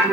A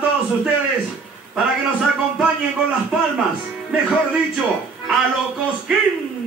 todos ustedes, para que nos acompañen con las palmas, mejor dicho, a lo cosquín.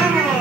Liberal.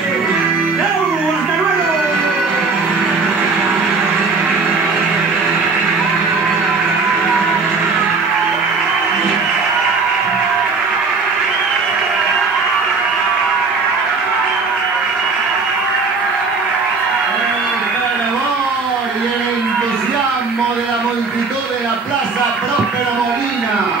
de la Plaza Próspero Molina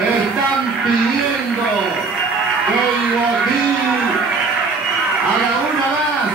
están pidiendo que el botín haga una más.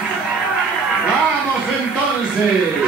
¡Vamos entonces!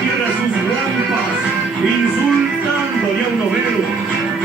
tierra sus rampas, insultándole a un overo.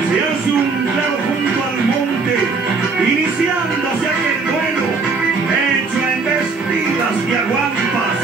Se hace un claro junto al monte, iniciando hacia aquel duelo, hecho en vestidas y aguampas,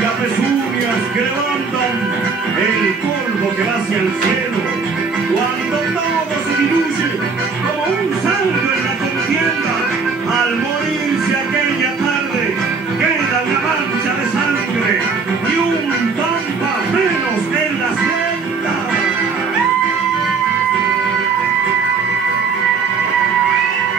y a pezuñas que levantan el polvo que va hacia el cielo. Cuando todo se diluye,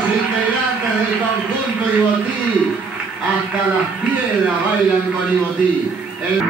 queridos integrantes del conjunto Ibotí, hasta las piedras bailan con Ibotí. El...